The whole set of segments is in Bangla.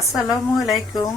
আসসালামু আলাইকুম।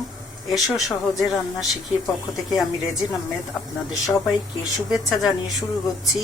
এসো সহজে রান্না শিখির পক্ষ থেকে আমি রেজিন আহমেদ। আপনাদের সবাইকে শুভেচ্ছা জানিয়ে শুরু করছি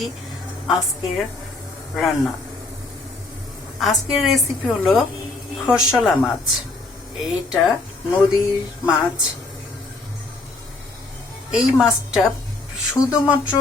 আজকের রান্না। আজকের রেসিপি হলো খরসলা মাছ। এইটা নদীর মাছ। এই মাছটা শুধুমাত্র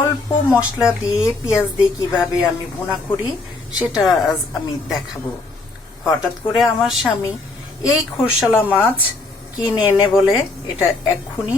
অল্প মশলা দিয়ে পেঁয়াজ দিয়ে কীভাবে আমি ভুনা করি, সেটা আজ আমি দেখাবো। হঠাৎ করে আমার স্বামী এই খোরসালা মাছ কিনে এনে বলে এটা এক্ষুনি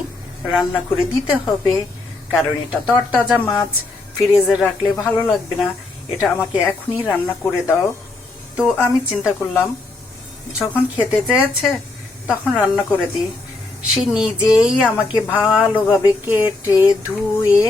রান্না করে দিতে হবে, কারণ এটা তরতাজা মাছ, ফ্রিজে রাখলে ভালো লাগবে না। এটা আমাকে এখনই রান্না করে দাও। তো আমি চিন্তা করলাম, যখন খেতে চেয়েছে তখন রান্না করে দিই। সে নিজেই আমাকে ভালোভাবে কেটে ধুয়ে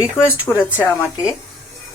রিকোয়েস্ট করেছে আমাকে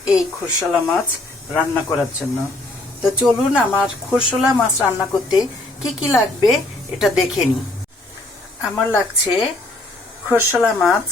এই খোরসলা মাছ রান্না করার জন্য। তো চলুন আমার খোরসলা মাছ রান্না করতে কি কি লাগবে এটা দেখে নিই আমার লাগছে খোরসলা মাছ,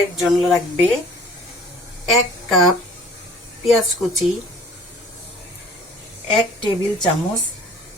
এর জন্য লাগবে এক কাপ পেঁয়াজ কুচি, এক টেবিল চামচ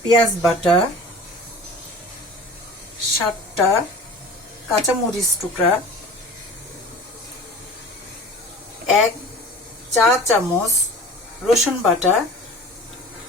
পেঁয়াজ বাটা, সাতটা কাঁচামরিচ টুকরা, এক চা চামচ রসুন বাটা,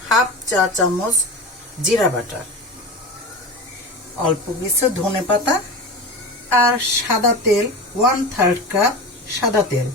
হাফ চা চামচ জিরা বাটা, অল্প কিছু ধনে পাতা আর সাদা তেল ওয়ান থার্ড কাপ সাদা তেল।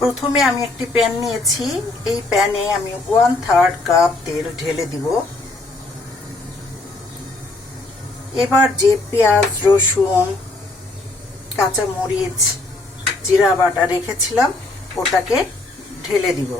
প্রথমে আমি একটি প্যান নিয়েছি। এই প্যানে আমি ওয়ান থার্ড কাপ তেল ঢেলে দিব। এবার যে পেঁয়াজ, রসুন কাঁচা মরিচ জিরা বাটা রেখেছিলাম, ওটাকে ঢেলে দিব।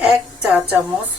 এক চা চামচ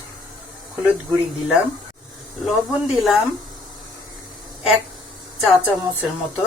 হলুদ গুঁড়ি দিলাম, লবণ দিলাম এক চা চামচের মতো।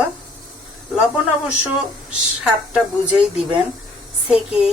লবণ অবশ্য স্বাদটা বুঝেই দিবেন সেকে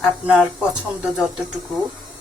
আপনার পছন্দ যতটুকু,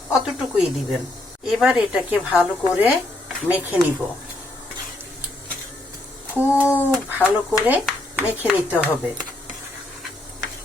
অতটুকুই দিবেন। এবার এটাকে ভালো করে মেখে নিব। খুব ভালো করে মেখে নিতে হবে।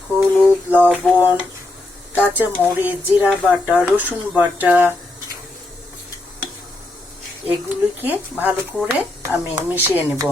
হলুদ, লবণ কাঁচা মরিচ জিরা বাটা, রসুন বাটা, এগুলিকে ভালো করে আমি মিশিয়ে নেব।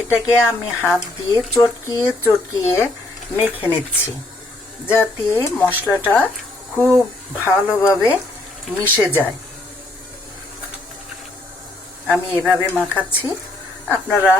এটাকে আমি হাত দিয়ে চটকিয়ে চটকিয়ে মেখে নিচ্ছি, যাতে মশলাটা খুব ভালোভাবে মিশে যায়। আমি এভাবে মাখাচ্ছি, আপনারা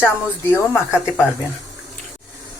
চামচ দিয়েও মাখাতে পারবেন।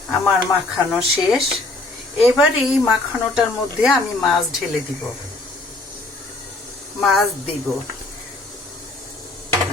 আমার মাখানো শেষ। এবার এই মাখানোটার মধ্যে আমি মাছ ঢেলে দিব। মাছ দিব।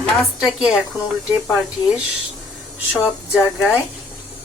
মাছটাকে এখন উল্টে পাল্টিয়ে সব জায়গায়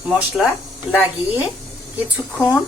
মশলা লাগিয়ে কিছুক্ষণ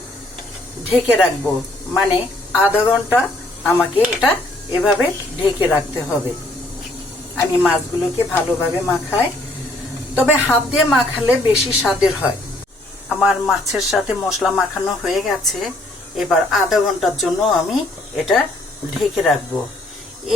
ঢেকে রাখব। মানে আধা ঘণ্টা আমাকে এটা এভাবে ঢেকে রাখতে হবে। আমি মাছগুলোকে ভালোভাবে মাখাই। তবে হাত দিয়ে মাখালে বেশি স্বাদের হয়। আমার মাছের সাথে মশলা মাখানো হয়ে গেছে। এবার আধা ঘণ্টার জন্য আমি এটা ঢেকে রাখব।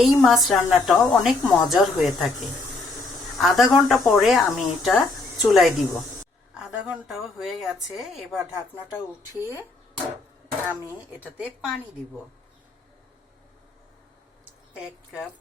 এই মাছ রান্নাটাও অনেক মজার হয়ে থাকে। আধা ঘণ্টা পরে আমি এটা চুলায় দিব। আধা ঘন্টাও হয়ে গেছে, এবার ঢাকনাটা উঠিয়ে আমি এটাতে পানি দিব। এক কাপ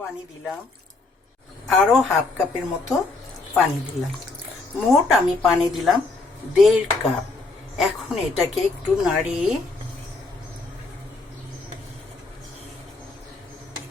পানি দিলাম। আরও হাফ কাপের মতো পানি দিলাম। মোট আমি পানি দিলাম দেড় কাপ। এখন এটাকে একটু নাড়িয়ে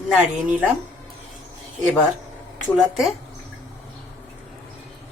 নাড়িয়ে নিলাম। এবার চুলাতে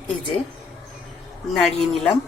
এই যে নাড়িয়ে নিলাম।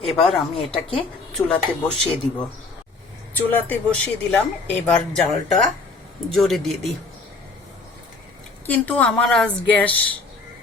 এবার আমি এটাকে চুলাতে বসিয়ে দিব। চুলাতে বসিয়ে দিলাম। এবার জালটা জোরে দিয়ে দিই। কিন্তু আমার আজ গ্যাস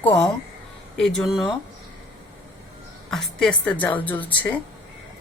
কম এই জন্য আস্তে আস্তে জাল জ্বলছে,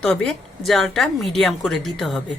তবে জালটা মিডিয়াম করে দিতে হবে।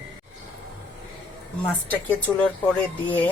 মাছটাকে চুলার পরে দিয়ে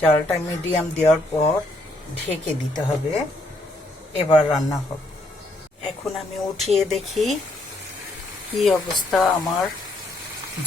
জালটা মিডিয়াম দেওয়ার পর ঢেকে দিতে হবে। এবার রান্না হবে। এখন আমি উঠিয়ে দেখি কি অবস্থা, আমার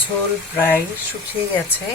ঝোল প্রায় শুকিয়ে গেছে।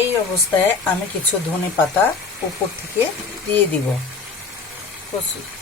এই অবস্থায় আমি কিছু ধনে পাতা উপর থেকে দিয়ে দিব।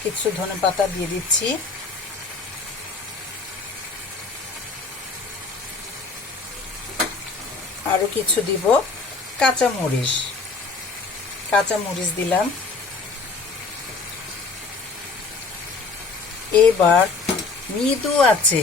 কিছু ধনে পাতা দিয়ে দিচ্ছি। আরও কিছু দিব। কাঁচা মরিচ। কাঁচা মরিচ দিলাম। এবার মৃদু আছে।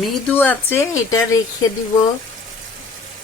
মৃদু আছে, এটা রেখে দিব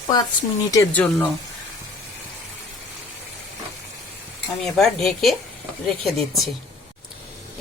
পাঁচ মিনিটের জন্য। আমি এবার ঢেকে রেখে দিচ্ছি।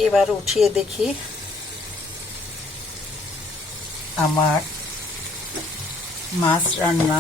এবার উঠিয়ে দেখি আমার মাছ রান্না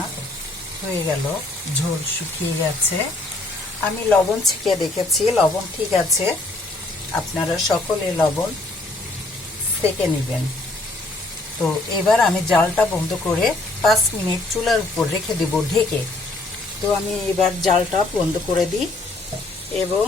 হয়ে গেল, ঝোল শুকিয়ে গেছে। আমি লবণ ছিকে দেখেছি, লবণ ঠিক আছে। আপনারা সকলে লবণ সেকে নেবেন। তো এবার আমি জালটা বন্ধ করে পাঁচ মিনিট চুলার উপর রেখে দেব ঢেকে। তো আমি এবার জালটা বন্ধ করে দিই এবং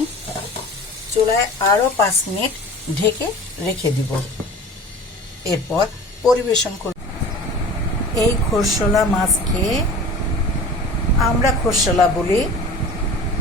চুলায় আরও পাঁচ মিনিট ঢেকে রেখে দিব। এরপর পরিবেশন করব। এই খরশোলা মাছকে আমরা খোসলা বলি,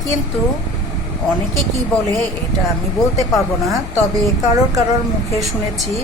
কিন্তু অনেকে কি বলে এটা আমি বলতে পারব না, তবে কারোর কারোর মুখে শুনেছি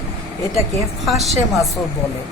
এটাকে ফাঁসে মাছও বলে।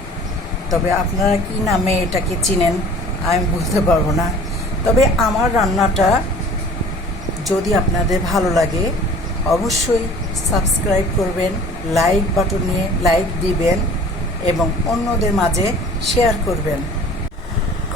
তবে আপনারা কি নামে এটাকে চিনেন, আমি বলতে পারব না। তবে আমার রান্নাটা যদি আপনাদের ভালো লাগে, অবশ্যই সাবস্ক্রাইব করবেন, লাইক বাটন নিয়ে লাইক দিবেন এবং অন্যদের মাঝে শেয়ার করবেন।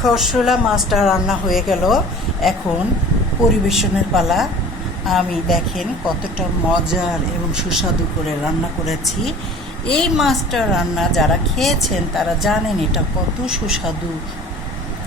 খরশোলা মাছটা রান্না হয়ে গেল। এখন পরিবেশনের পালা। আমি দেখেন কতটা মজার এবং সুস্বাদু করে রান্না করেছি। এই মাছটা রান্না যারা খেয়েছেন, তারা জানেন এটা কত সুস্বাদু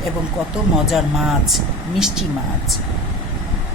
এবং কত মজার মাছ, মিষ্টি মাছ।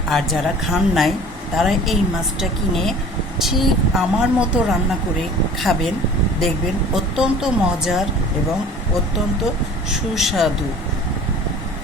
আর যারা খান নাই, তারা এই মাছটা কিনে ঠিক আমার মতো রান্না করে খাবেন। দেখবেন অত্যন্ত মজার এবং অত্যন্ত সুস্বাদু।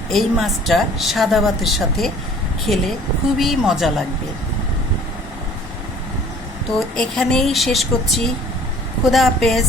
এই মাছটা সাদা ভাতের সাথে খেলে খুবই মজা লাগবে। তো এখানেই শেষ করছি। খুদা হাফেজ।